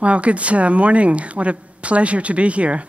Well, good uh, morning. What a pleasure to be here.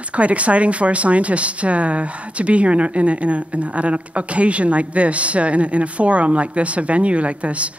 It's quite exciting for a scientist uh, to be here in a, in a, in a, at an occasion like this, uh, in, a, forum like this, a venue like this,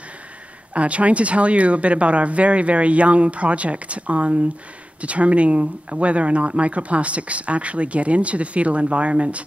uh, trying to tell you a bit about our very, very young project on determining whether or not microplastics actually get into the fetal environment,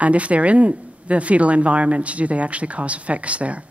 and if they're in the fetal environment, do they actually cause effects there?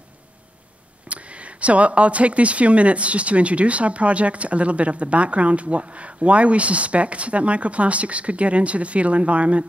So I'll, I'll, take these few minutes just to introduce our project, a little bit of the background, wh- why we suspect that microplastics could get into the fetal environment,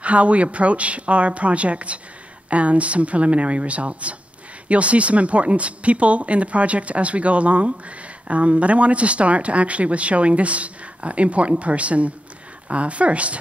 how we approach our project, and some preliminary results. You'll see some important people in the project as we go along, um, but I wanted to start actually with showing this uh, important person uh, first.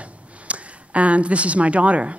And this is my daughter.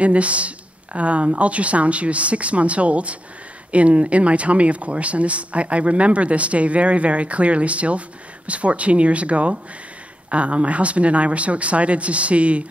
In this um, ultrasound, she was six months old in, in my tummy, of course. And this, I, I remember this day very, very clearly still. It was 14 years ago. Uh, my husband and I were so excited to see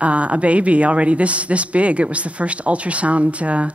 uh, a baby already this, this big. It was the first ultrasound uh,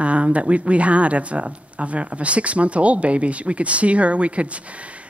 um, that we, we had of a, of a, a six month old baby. We could see her, we could,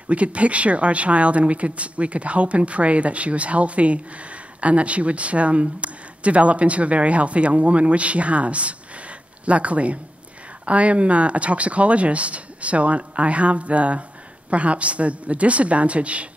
we could picture our child, and we could, we could hope and pray that she was healthy and that she would um, develop into a very healthy young woman, which she has, luckily. I am uh, a toxicologist, so I have the perhaps the, the disadvantage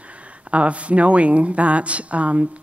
of knowing that um,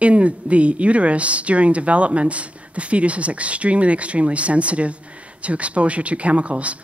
in the uterus during development, the fetus is extremely, extremely sensitive to exposure to chemicals.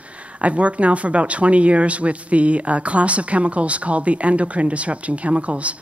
I've worked now for about 20 years with the uh, class of chemicals called the endocrine disrupting chemicals.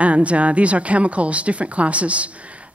And uh, these are chemicals, different classes,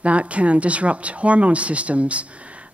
that can disrupt hormone systems,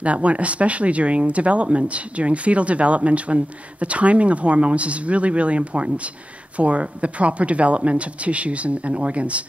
that when, especially during development, during fetal development, when the timing of hormones is really, really important for the proper development of tissues and, and organs.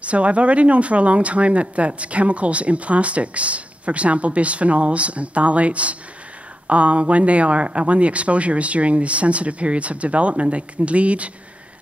So I've already known for a long time that, that chemicals in plastics, for example, bisphenols and phthalates, uh, when, they are, uh, when the exposure is during these sensitive periods of development, they can lead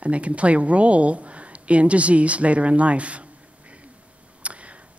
and they can play a role in disease later in life.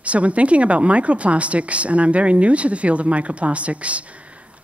So, when thinking about microplastics, and I'm very new to the field of microplastics,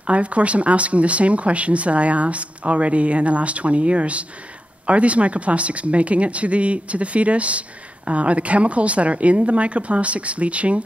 I, of course, am asking the same questions that I asked already in the last 20 years. Are these microplastics making it to the, to the fetus? Uh, are the chemicals that are in the microplastics leaching?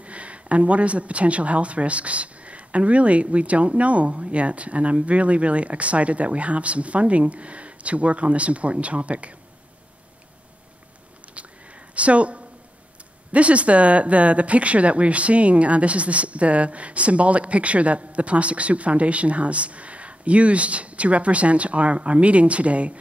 And what is the potential health risks? And really, we don't know yet. And I'm really, really excited that we have some funding to work on this important topic. So, this is the, the, the, picture that we're seeing. Uh, this is the, the, symbolic picture that the Plastic Soup Foundation has used to represent our, our meeting today.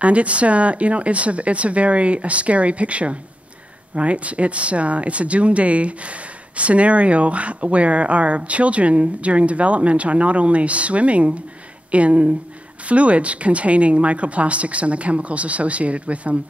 And it's, uh, you know, it's, a, it's a very a scary picture, right? It's, uh, it's a doomsday scenario where our children during development are not only swimming in fluid containing microplastics and the chemicals associated with them,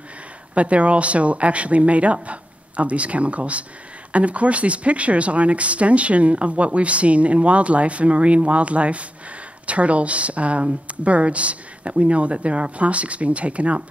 but they're also actually made up of these chemicals. And of course, these pictures are an extension of what we've seen in wildlife, in marine wildlife, turtles, um, birds, that we know that there are plastics being taken up.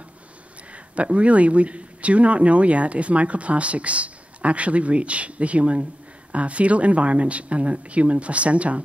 But really, we do not know yet if microplastics actually reach the human uh, fetal environment and the human placenta.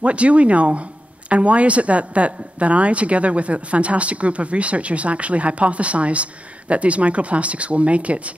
What do we know? And why is it that, that, that I, together with a fantastic group of researchers, actually hypothesize that these microplastics will make it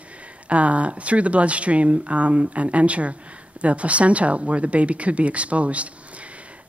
uh, through the bloodstream um, and enter the placenta where the baby could be exposed.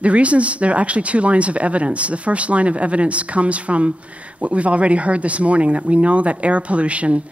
The reasons, there are actually two lines of evidence. The first line of evidence comes from what we've already heard this morning that we know that air pollution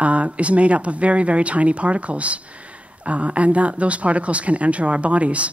uh, is made up of very, very tiny particles, uh, and that those particles can enter our bodies.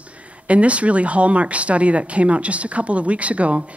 In this really hallmark study that came out just a couple of weeks ago,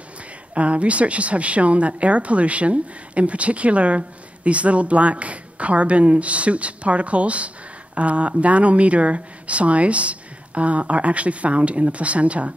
uh, researchers have shown that air pollution, in particular these little black carbon soot particles, uh, nanometer size, uh, are actually found in the placenta.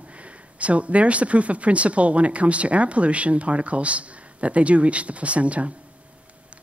So there's the proof of principle when it comes to air pollution particles that they do reach the placenta.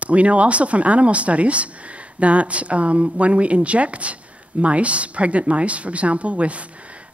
We know also from animal studies that um, when we inject mice, pregnant mice, for example, with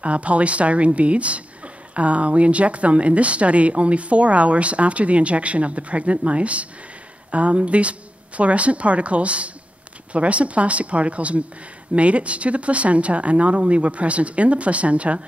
uh, polystyrene beads, uh, we inject them in this study only four hours after the injection of the pregnant mice. Um, these fluorescent particles, fluorescent plastic particles, made it to the placenta and not only were present in the placenta,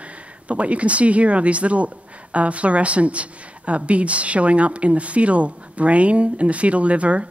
But what you can see here are these little uh, fluorescent uh, beads showing up in the fetal brain, in the fetal liver.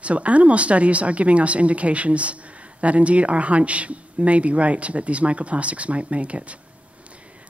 So animal studies are giving us indications that indeed our hunch may be right, that these microplastics might make it.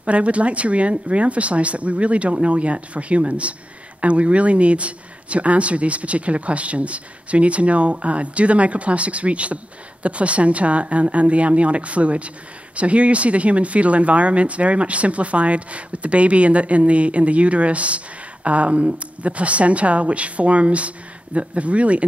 But I would like to re- reemphasize that we really don't know yet for humans, and we really need to answer these particular questions. So we need to know uh, do the microplastics reach the, the placenta and, and the amniotic fluid? So here you see the human fetal environment, very much simplified, with the baby in the, in the, in the uterus, um, the placenta, which forms the, the really,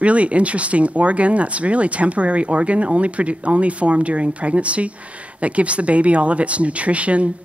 really interesting organ that's really temporary organ, only, only formed during pregnancy, that gives the baby all of its nutrition,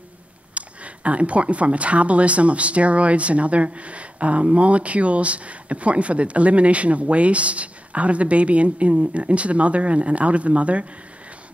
uh, important for metabolism of steroids and other um, molecules, important for the elimination of waste out of the baby in, in, into the mother and, and out of the mother.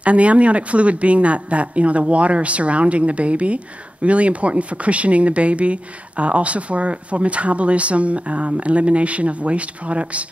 And the amniotic fluid being that, that, you know, the water surrounding the baby, really important for cushioning the baby, uh, also for, for metabolism, um, elimination of waste products.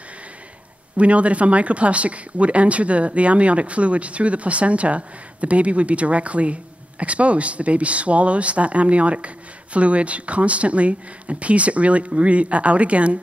We know that if a microplastic would enter the, the amniotic fluid through the placenta, the baby would be directly exposed. The baby swallows that amniotic fluid constantly and pees it really, really out again.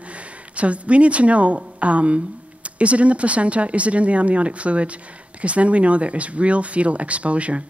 So we need to know um, is it in the placenta? Is it in the amniotic fluid? Because then we know there is real fetal exposure.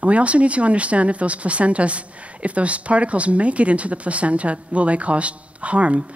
And we also need to understand if those placentas, if those particles make it into the placenta, will they cause harm?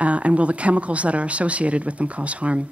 Uh, and will the chemicals that are associated with them cause harm?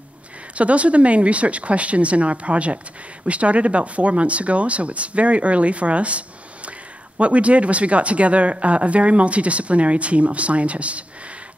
So, those are the main research questions in our project. We started about four months ago, so it's very early for us. What we did was we got together uh, a very multidisciplinary team of scientists.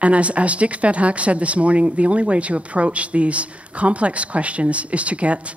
And as, as Dick Vethaak said this morning, the only way to approach these complex questions is to get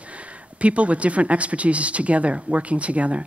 people with different expertises together, working together.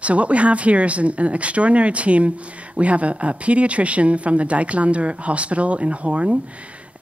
So, what we have here is an, an extraordinary team. We have a, a, pediatrician from the Dijklander Hospital in Hoorn,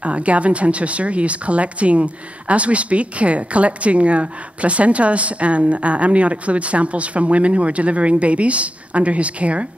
uh, Gavin Tentusser. He is collecting, as we speak, uh, collecting uh, placentas and uh, amniotic fluid samples from women who are delivering babies under his care.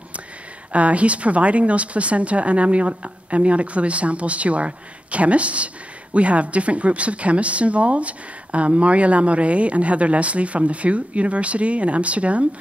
Uh, he's providing those placenta and amniotic, amniotic, fluid samples to our chemists. We have different groups of chemists involved um, Marja Lamoree and Heather Leslie from the VU University in Amsterdam,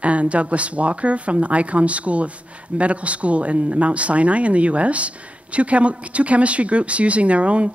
and Douglas Walker from the Icahn School of Medical School in Mount Sinai in the US. Two, chemi- two chemistry groups using their own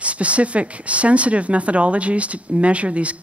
specific sensitive methodologies to measure these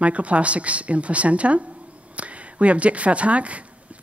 microplastics in placenta. We have Dick Vethaak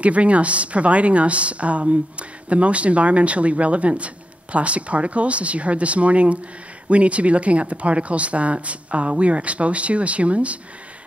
giving us, providing us um, the most environmentally relevant plastic particles. As you heard this morning, we need to be looking at the particles that uh, we are exposed to as humans.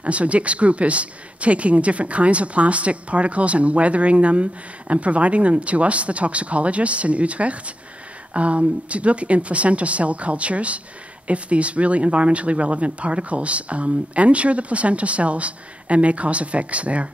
And so Dick's group is taking different kinds of plastic particles and weathering them and providing them to us, the toxicologists in Utrecht, um, to look in placenta cell cultures if these really environmentally relevant particles um, enter the placenta cells and may cause effects there.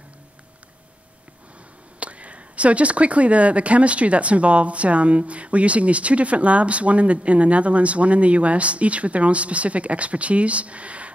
So just quickly, the, the chemistry that's involved, um, we're using these two different labs, one in the, in the Netherlands, one in the US, each with their own specific expertise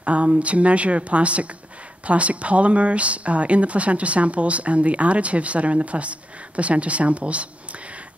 um, to measure plastic, plastic polymers uh, in the placenta samples and the additives that are in the placenta samples,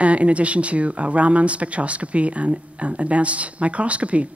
uh, in addition to uh, Raman spectroscopy and advanced microscopy.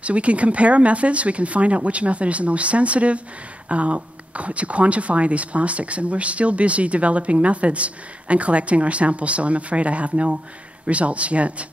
So we can compare methods, we can find out which method is the most sensitive, uh, to quantify these plastics, and we're still busy developing methods and collecting our samples, so I'm afraid I have no results yet.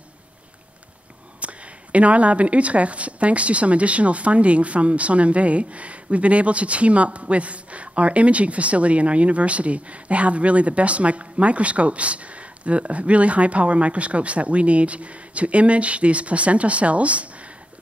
In our lab in Utrecht, thanks to some additional funding from ZonMw, we've been able to team up with our imaging facility in our university. They have really the best mic- microscopes, the really high power microscopes that we need to image these placenta cells.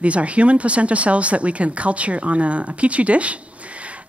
These are human placenta cells that we can culture on a, a petri dish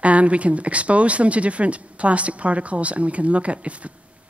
and we can expose them to different plastic particles, and we can look at if the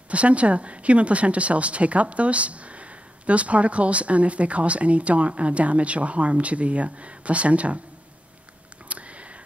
placenta, human placenta cells take up those, those particles and if they cause any da- uh, damage or harm to the uh, placenta.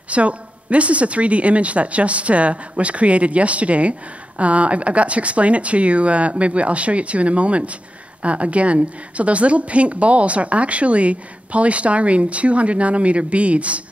So, this is a 3D image that just uh, was created yesterday. Uh, I've, I've, got to explain it to you. Uh, maybe I'll show you it to you in a moment. Uh, again, so those little pink balls are actually polystyrene 200 nanometer beads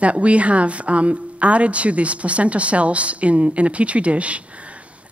that we have um, added to these placenta cells in, in a petri dish.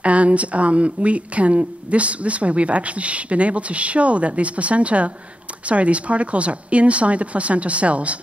And um, we can, this, this way, we've actually been able to show that these placenta, sorry, these particles are inside the placenta cells.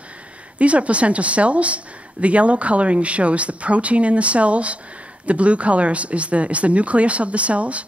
These are placenta cells. The yellow coloring shows the protein in the cells. The blue color is the, is the nucleus of the cells.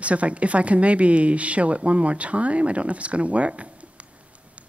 So if I, if I can maybe show it one more time, I don't know if it's going to work.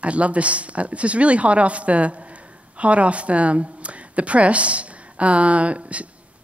I love this. Uh, this is really hot off the, hot off the, the press. Uh,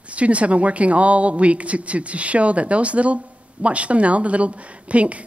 students have been working all week to, to, to show that those little, watch them now, the little pink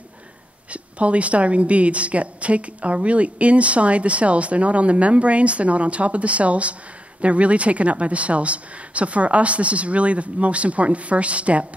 polystyrene beads get take are really inside the cells. They're not on the membranes. They're not on top of the cells. They're really taken up by the cells. So for us, this is really the most important first step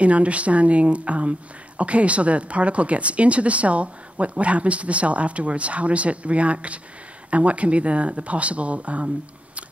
in understanding. Um, okay, so the particle gets into the cell. What what happens to the cell afterwards? How does it react? And what can be the the possible um,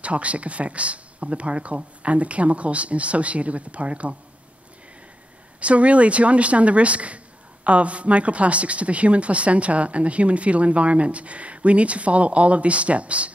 toxic effects of the particle and the chemicals associated with the particle? So really, to understand the risk of microplastics to the human placenta and the human fetal environment, we need to follow all of these steps.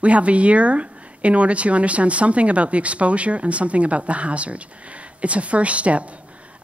We have a year in order to understand something about the exposure and something about the hazard. It's a first step,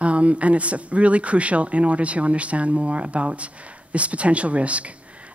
um, and it's really crucial in order to understand more about this potential risk.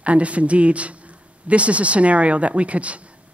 And if indeed this is a scenario that we could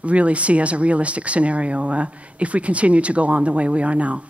really see as a realistic scenario uh, if we continue to go on the way we are now.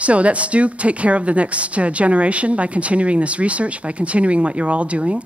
So let's do take care of the next uh, generation by continuing this research, by continuing what you're all doing.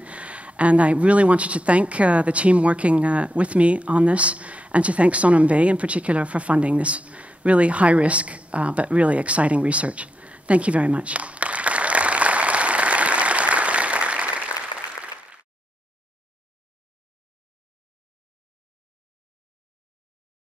And I really wanted to thank uh, the team working uh, with me on this, and to thank ZonMw in particular for funding this really high risk uh, but really exciting research. Thank you very much.